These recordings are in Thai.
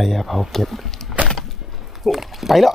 ระยะเผาเก็บ ไปแล้ว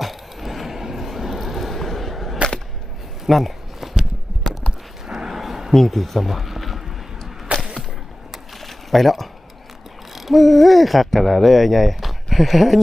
นั่นยิงถือสมอไปแล้วมือคักกันอะไรไอ้ไง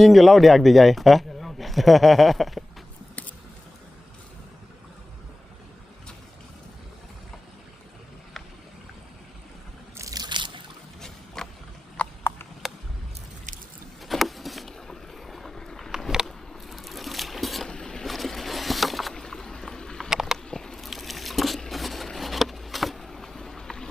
ยิงอยู่เล่าแดกดิไงฮะ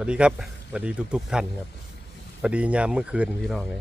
วัสดีครับสวัสดีทุกๆท่านครับสวัสดียามเมื่อคืนพี่น้องไง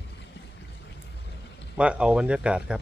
มาเอาบรรยากาศครับ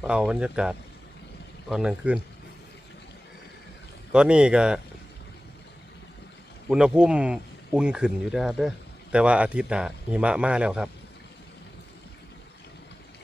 มาเอาบรรยากาศตอนกลางคืนตอนนี้ก็อุณหภูมิอุ่นขึ้นอยู่นะครับเด้อแต่ว่าอาทิตย์หน้าหิมะมาแล้วครับ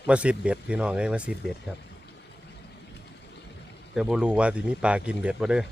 มาซีดเบ็ดพี่น้องไงมาซีดเบ็ดครับแต่บรูว่าสิมีปลากินเบ็ดบ่เด้อ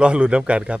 รอหลุ้นน้ำกันครับ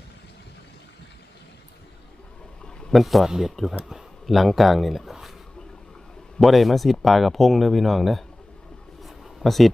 มันตอดเบ็ดอยู่ครับ หลังกลางนี่แหละบ่ได้มาซีดปลากระพงเด้อพี่น้องเด้อมาซีด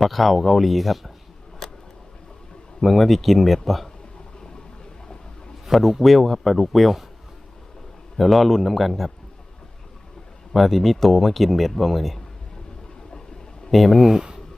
ปลาเข่าเกาหลีครับมึงว่าที่กินเบ็ดปะปลาดุกเวลครับปลาดุกเวลเดี๋ยวรอรุ่นน้ำกันครับว่าที่มีโตมากินเบ็ดบ่มือนี่นี่มัน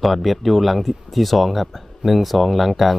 ตอดเบ็ดอยู่หลังที่ที่สองครับหนึ่งสองหลังกลาง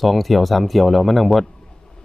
สองเที่ยวสามเที่ยวแล้วมันนั่งบด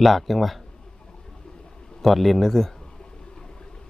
ลากยังวะ ตอดเลนนะคือ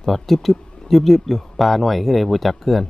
ตอดยึบยึบยึบยึบอยู่ปลาหน่อยขึ้นเลยบูจักเพื่อน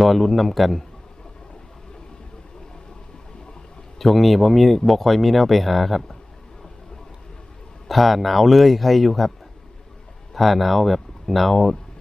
รอลุ้นนำกัน ช่วงนี้บ่มีบ่คอยมีแนวไปหาครับ ถ้าหนาวเลยใครอยู่ครับ ถ้าหนาวแบบหนาว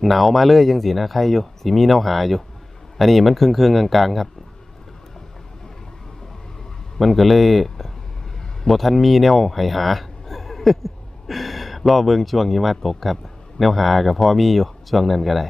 หนาวมาเลยยังสีนะใครอยู่สีมีแนวหาอยู่ อันนี้มันครึ่งครึ่งกลางๆครับ มันก็เลย บทันมีแนวให้หา รอเบิงช่วงนี้มาตกครับ แนวหากับพอมีอยู่ช่วงนั้นก็ได้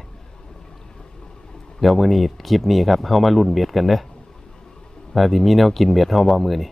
เดี๋ยวมือนี้คลิปนี้ครับเฮามาลุ่นเบ็ดกันเด้อว่าสิมีแนวกินเบ็ดเฮาบ่มือนี้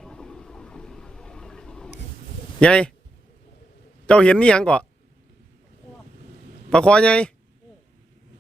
ไงเจ้าเห็นนี่ยังก่อปลาคอไง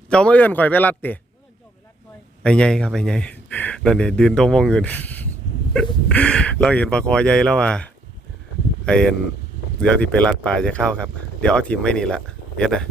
เจ้ามาเอื้อนข่อยไปรัดติไอ้ไงครับไอ้ไงนั่นเนี่ยดืนตรงมองเงิน เราเห็นปลาคอใหญ่แล้วว่าไอ้อันเดี๋ยวที่ไปรัดปลาจะเข้าครับ เดี๋ยวเอาทีมไว้นี่ละเบ็ดนะ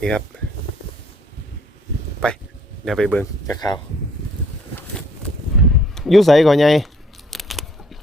นี่ครับ ไป เดี๋ยวไปเบิงจะเข้ายูใสก่อนไง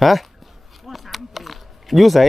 ฮะยูใส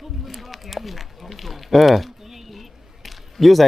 ซุ่มมึงรออยู่สองตัวเออตัวใหญ่อีกอยูใส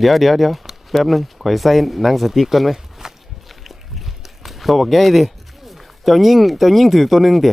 เดี๋ยวเดี๋ยวเดี๋ยวแป๊บหนึงข่อยใส่นังสติกก่อนไหมตัวบักใหญ่ดิ เจ้ายิ่งเจ้ายิ่งถือตัวหนึ่งดิ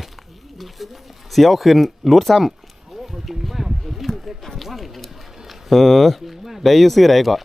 เสียวขึ้นรุดซ้โอ้เขาจึงมากเขาวิ่งไปต่างว่าเลยำเออจึงมากได้อยูซื้อใดก่อน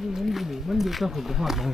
นี่มันอยู่มันอยู่ก็หุ่นหอดมอง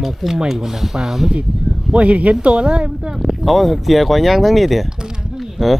มองพุ่มใหม่บนหนังปลามันติดโอ้ยเห็นเห็นตัวเลยมันเติมเอาเสียข่อยย่างทั้งนี้ดิตัวงานเท่านี้เออ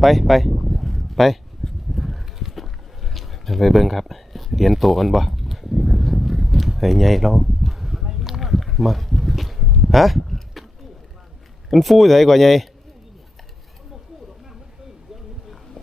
ไปไปไปเดี๋ยวไปเบิ่งครับเหรียญโตกันบ่ไอ้ใหญ่เรามาฮะ มันฟูใส่กว่าใหญ่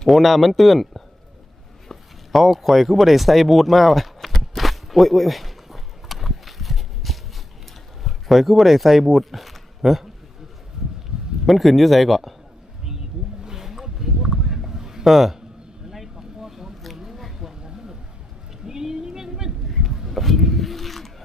โอ้น้ำมันตื้น เอาข่อยคือบ่ได้ใส่บูทมาวะโอ้ยโอ้ยข่อยคือบ่ได้ใส่บูทฮะมันขึ้นอยู่ไสก่อนเออ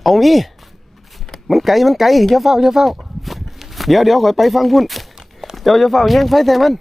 เอามีมันไกลมันไกลอย่าเฝ้าอย่าเฝ้า เดี๋ยวเดี๋ยวขอยไปฟังพุ่นเดี๋ยวอย่าเฝ้าแย่งไฟใส่มัน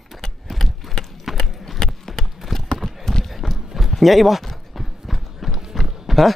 ใหญ่บ่ฮะ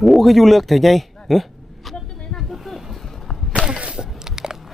โอ้คืออยู่เลือกแต่ไงเอ้อ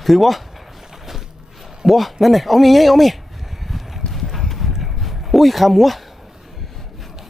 ถือบ่บ่นั่นน่ะเอามีไงเอามีอุ้ยขามหัว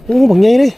โอ้บังไงเลย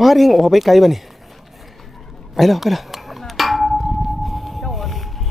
ว้าเด้งออกไปไกลบ่นี่ไปแล้วไปแล้วเจ้า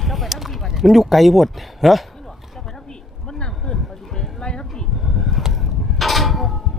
เจ้าไปทั้งพี่ป่ะเนี่ยมันอยู่ไกลหมดฮะนี่หรอเจ้าไปทั้งพี่มันน้ำตื้นไปดิไปไล่ทั้งพี่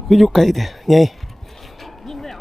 คืออยู่ไกลแต่ไงยิ่งแล้ว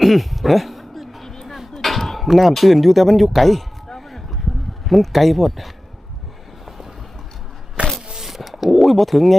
ฮะมันตื้นอีดีน้ำตื้นอีดีน้ำตื้นอยู่แต่มันอยู่ไกลเจ้ามันน่ะมันไกลหมดโอ้ยบ่ถึงไง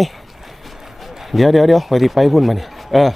เดี๋ยวเดี๋ยวเดี๋ยวไปที่ไปพุ่นมานี่เออ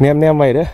แนมแนมไว้เด้อ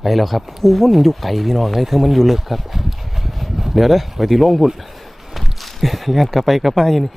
ไปแล้วครับโอ้ยมันอยู่ไกลพี่น้องไอ้เธอมันอยู่เลิกครับ เดี๋ยวเด้อไปที่ลงพุ่นงานกลับไปกลับมาอยู่นี่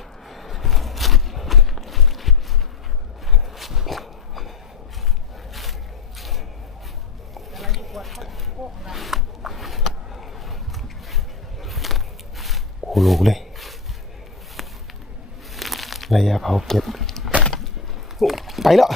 โอ้โหเลยระยะเผาเก็บ ไปแล้ว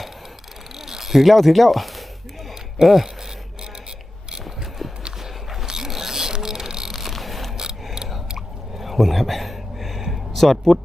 ถึงแล้วถึงแล้ว เออคุณครับ สอดพุทธ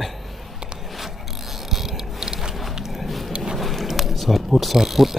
สอดพุทธสอดพุทธ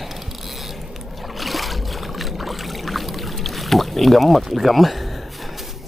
หมักเหลือมหมักเหลือม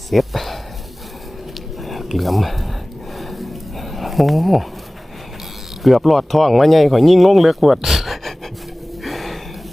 เสร็จเหลือมโอ้ เกือบหลอดท้องมาใหญ่ขอยยิ่งลงเลือกวด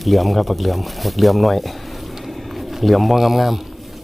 เหลือมครับปักเหลือมปักเหลือมหน่อย เหลือมบ่งงาม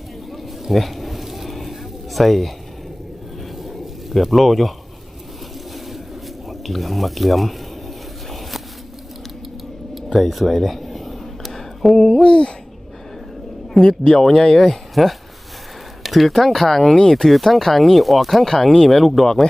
ๆเนี่ใส่เกือบโลอยู่หมักเหลือมหมักเหลือมใส่สวยเลยโอ้ยนิดเดียวไงเอ้ยฮะถือทั้งขางนี่ถือทั้งขางนี่ออกทั้งขางนี่ไหมลูกดอกไหม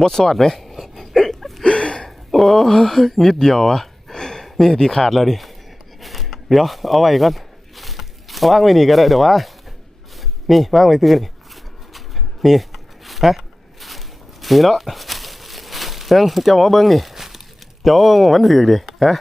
บดซอดไหมโอ้ยนิดเดียวอะนี่ทีขาดแล้วดิ เดี๋ยวเอาไว้ก่อนเอาว่างไว้นี่ก็ได้เดี๋ยวว่า นี่ว่างไว้ตื้อนี่นี่ฮะนี่เนาะเอิงเจ้าหมอเบิ้งนี่เจ้ามันถือดิฮะ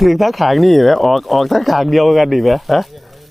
ถือทั้งขางนี่ไหมออกออกทั้งขางเดียวกันดิไหมฮะ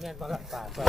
แม่นปลาละปากปลา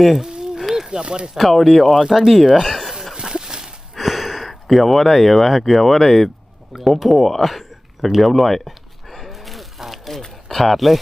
นี่เข้าดีออกทั้งดีไหมเกือบว่าได้ไหมเกือบว่าได้โอ้โหถักเหลียวหน่อย ขาดเลย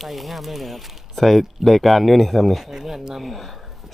ใส่งามเลยนะครับใส่ได้การอยู่นี่ทำนี่ใส่เงื่อนนำหมด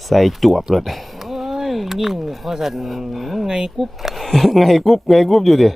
ใส่จวบเลยโอ้ยยิ่งพอสันไงกุ๊บ ไงกุ๊บไงกุ๊บอยู่ดิ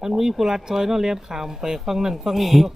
มันมีผู้รัดซอยเนาะเลียบขามไปฟังนั่นฟังนี้อยู่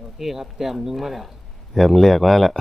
โอเคครับแต้มหนึงมาแล้วเดี๋ยวมันเรียกมาแล้ว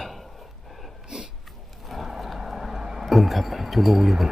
คุณครับจูรูอยู่บน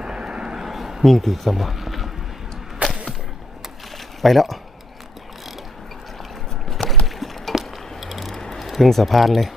ยิ่งถือสมบั ไปแล้ว ถึงสะพานเลย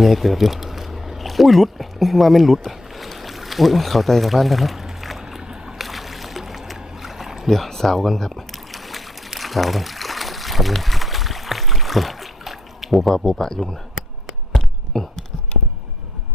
ใหญ่เติบอยู่ อุ้ยหลุดว่าเป็นหลุด อุ้ยเขาไตสะพานกันนะเดี๋ยวสาวกันครับ สาวกันทำนี่ปูปลาปูปลายุ่งนะ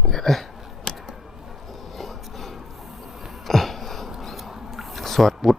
เดี๋ยวนะ ดบุด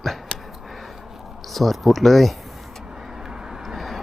สอดบุดเลย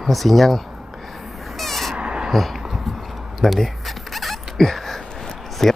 มาสียังอืมนั่นดิเสร็จ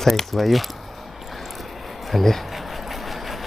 ใส่สวยอยู่อันนี้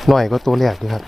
หน่อยก็ตัวแรกอยู่ครับ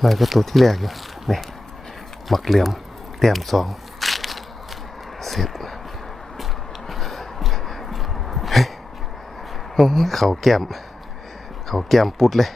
หน่อยก็ตัวที่แรกอยู่นี่หมักเหลือมเตรียมสองเสร็จเฮ้ยโอ้ยเขาแก้ม เขาแก้มปุดเลย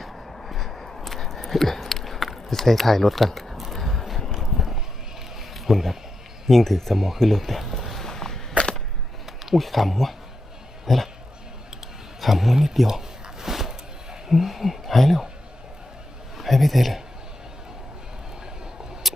ไปใส่ถ่ายรถกันคุณครับ ยิ่งถือสมอขึ้นรถเนี่ยอุ้ยขำวะนี่ล่ะขำวะนิดเดียวหายแล้วหายไปเลย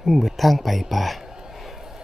มันเบิดทางไปป่า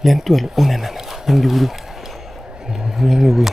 เลี้ยนตัวโอ้นั่นนั่นนั่นยังอยู่อยู่ยังอยู่อยู่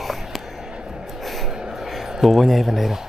ตัวว่าใหญ่ปานใดหรอก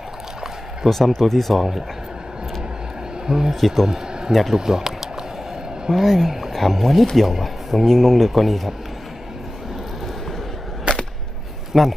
ตัวซ้ำตัวที่สองแหลยขี่ตมหยัดลูกดอกว้ายมันขามหัวนิดเดียววะต้องยิงลงเลึกกว่านี้ครับ นั่น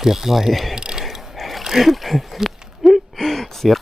เรียบร้อย เสียด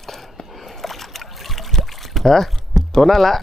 ฮะตัวนั่นละ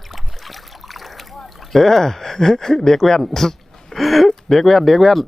เออเด็กแว่นเด็กแว่นเด็กแว่น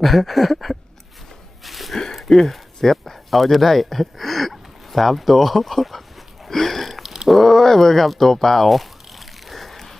เออเสร็จเอาจะได้สามตัวโอ้ยเบิ่งครับตัวปลาเอา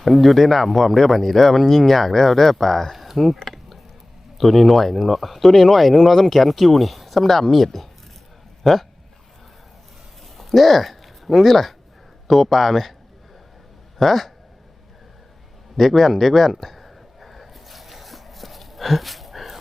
มันอยู่ในน้ำพร้อมเด้อป่านี้เด้อมันยิ่งยากเด้อเด้อปลาตัวนี้หน้อยหนึงเนาะตัวนี้หน้อยหนึงเนาะสำแขนกิ้วนี่สำดามมีดนี่ฮะเนี่ยนึงที่ล่ะ ตัวปลาไหมฮะเด็กแว่นเด็กแว่น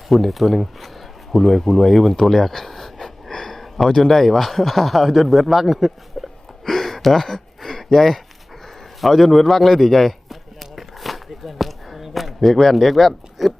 คุณเด็กตัวหนึ่ง กูรวยกูรวยอยู่บนตัวแรก เอาจนได้วะเอาจนเบิดวักฮะยายเอาจนเบิดวักเลยติยายเด็กแว่นครับเด็กแว่นเด็กแว่นเด็กแว่นอึ๊บ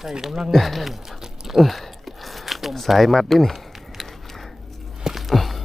ใส่กำลังงานนั่นสายมัดดินี่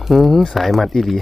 อื้อหือสายมัดอีหลี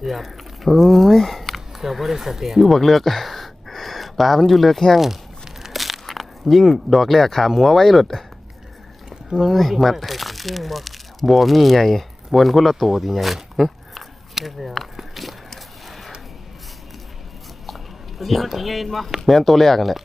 เกือบโอ้ยเกือบว่าได้สเตียอยู่บักเลือกปลามันอยู่เลือกแห้งยิ่งดอกแรกขามหัวไว้หลด โอ้ยมัดจริงบ่บัวมีใหญ่บนคนละตัวที่ใหญ่หึได้แล้วตัวนี้มันถึงไงเห็นบ่แม่นตัวแรกกันแหละ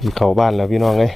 อยู่เข้าบ้านแล้วพี่น้องเลย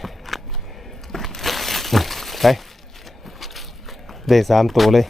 ไปได้สามตัวเลย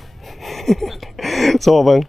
โซ่เบิง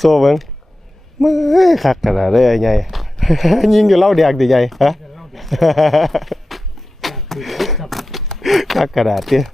โซ่เบิงมือคักขนาดได้ใหญ่ยิงอยู่เล่าแดงดิใหญ่ฮะ คือกับคักกระดาษเนี่ย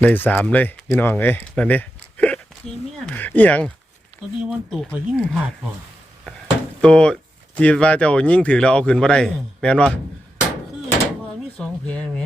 ได้สามเลยพี่น้องเอ้ยนั่นเด้เจเมียนอีหยังตัวนี้วันตู่เขายิ่งผาดก่อนตัวที่ว่าเจ้ายิ่งถือแล้วเอาขึ้นมาได้อืมแม่นวะคือว่ามีสองแผลไหม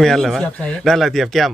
แม่นเหรอวะเสียบใส่นั่นละเทียบแก้ม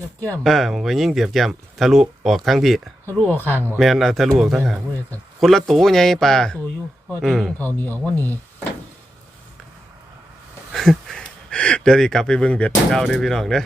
เสียบแก้มเออผมก็ยิ่งเทียบแก้มทะลุออกทั้งพี่ทะลุเอาคางบ่แม่นเอาทะลุออกทั้งหางเว้ยสันคนละตัวไงปลาตัวอยู่เพราะอืที่มยิงเขาหนีออกว่าหนีเดี๋ยวสิกลับไปเบิ่งเบ็ดเจ้าเด้อพี่น้องเด้อ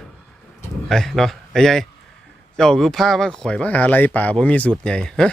ไปเนาะไอ้ใหญ่เจ้าคือผ้าว่าข่อยมาหาอะไรป่าบ่มีสูตรใหญ่ฮะ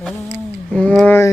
เอ้ยโอ้ย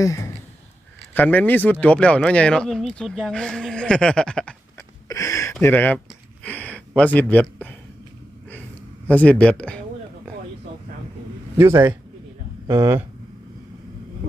คันแม่นมีสูตรจบแล้วเนาะใหญ่เนาะมันมีสุดยางลงยิงเลยนี่นะครับว่าสีดเบ็ด ว่าสีดเบ็ดอยอยู่สองสามตัวอยู่ใส่เออ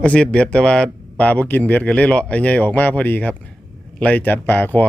ว่าสีดเบ็ดแต่ว่าปลาบ่กินเบ็ดก็เลยเลาะไอ้ใหญ่ออกมาพอดีครับ ไล่จัดปลาคอ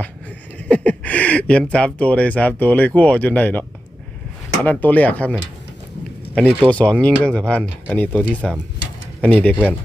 เห็นสามตัวได้สามตัวเลยคู่เอจนได้เนาะอันนั้นตัวแรกครับนั่นอันนี้ตัวสองยิ่งเครื่องสะพานอันนี้ตัวที่สามอันนี้เด็กแว่น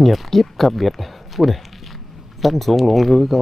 เงียบกิ๊บกับเบ็ดพูดเลยสั้นสูงหลงอยู่คือเก็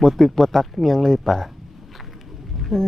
บ่ตึกบ่ตักอิหยังเลยป่าเอ้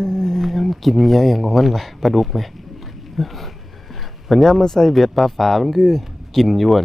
ยมันกินเมียอย่างของมันวะปลาดุกไหมปัญญามาใส่เบ็ดปลาฝามันคือกินยวน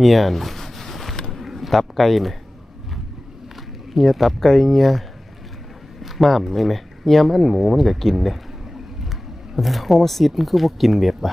เงี้ยนตับไก่ไหมเงี้ยตับไก่เงี้ยม้ามไหมไหมเงี้ยมันหมูมันก็กินเด้ห้องมาซิดมันคือบ่กินเบ็ดปะ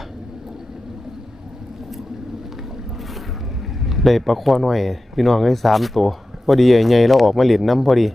ได้ปลาข้อน้อย พี่น้องได้สามตัว อดีใหญ่เราออกมาเล่นน้ำพอดี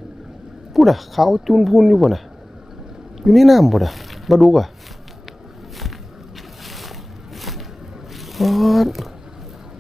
พูดอะเขาจูนพูนอยู่บ่น่ะอยู่ในน้ำบ่น่ะมาดูก่ะปอด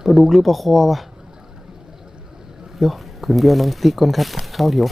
ปลาดุกหรือปลาคอวะเดี๋ยวขึ้นเบี้ยวน้องติ๊กก่อนครับข้าวเดี๋ยว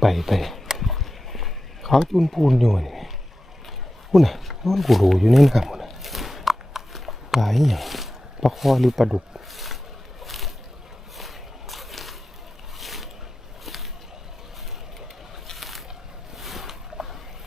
ไปไปเขาจูนพูนอยู่นี่พูดน่ะนอนกูรูอยู่ในน้ำบ่น่ะปลาอย่างปลาคอหรือปลาดุก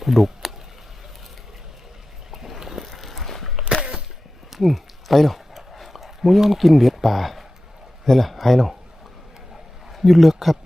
ปลาดุก อืมไปแล้วห มูยอมกินเบ็ดป่านี่นล่ะหายแล้วอยุดเลิกครับ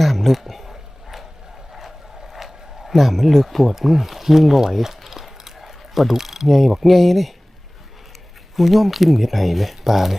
น้ำเลิกน้ำมันเลิกปวดยิ่งบ่ไหวปลาดุกใหญ่บักใหญ่เลยมูยอมกินเบ็ดไหนไหมปลาไหม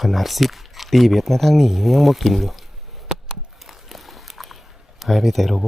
ขนาดสิบตีเบ็ดมาทางนี้ยังบ่กินอยู่หายไปแต่รู้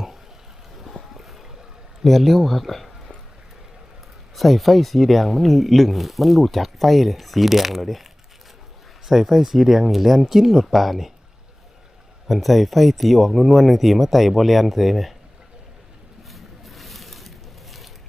เรียนเร็วครับ ใส่ไฟสีแดงมันลึงมันรู้จักไฟเลยสีแดงแล้วเด้ใส่ไฟสีแดงนี่แลนกินรถปลานี่มันใส่ไฟสีออกนวลๆหนึ่งทีมาไต่บแลนเสยไหม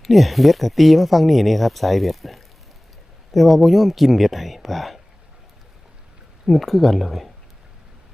เนี่ยเบ็ดกับตีมาฟังนี่นี่ครับสายเบ็ดแต่ว่าบ่ยอมกินเบ็ดให้ปลาเงึดคือกันเลย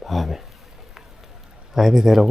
ปลาไหมหายไปใส่เรา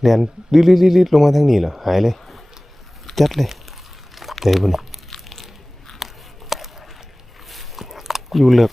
แลนลิดๆๆๆลงมาทางนี้เหรอหายเลย จัดเลยใจบุญ อยู่เลิก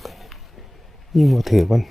ยิ่งมาถือมัน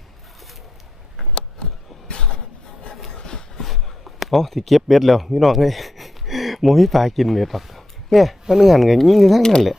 อ๋อที่เก็บเบ็ดแล้วพี่น้องเอ้ยโมพี่ปลากินเบ็ดหรอกเนี่ยมันเงื่อนกันยิ่งทั้งนั้นแหละ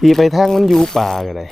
ตีไปทางมันอยู่ป่ากันเลย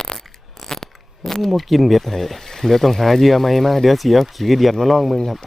โมกินเบ็ดให้เดี๋ยวต้องหาเยื่อใหม่มาเดี๋ยวเสียขี่เดียนมาล่องมึงครับ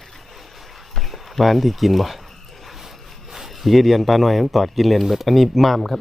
บ้านที่กินบ่ขี่เดียนปลาหน่อยมันตอดกินเลนเบิดอันนี้มามครับ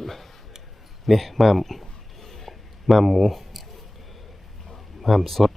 เนี่ยมามมามหมู มามสด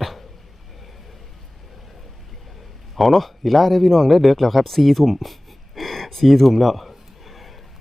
เอาเนาะอีลาได้พี่น้องได้เด็กแล้วครับสี่ทุ่มสี่ทุ่มแล้ว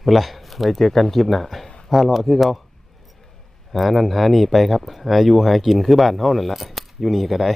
เวลาไว้เจอกันคลิปหน้าพาเลาะคือเขาหานั่นหานี่ไปครับหาอยู่หากินคือบ้านเฮานั่นละอยู่นี่ก็ได้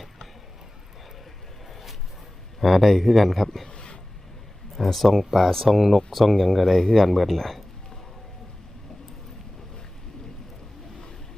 หาได้คือกันครับหาซองป่าซองนกซองหยังก็ได้คือกันเบิดละ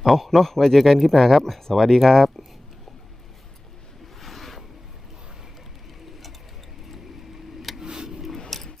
เอาเนาะไว้เจอกันคลิปหน้าครับ สวัสดีครับ